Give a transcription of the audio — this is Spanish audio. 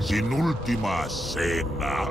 Sin última cena.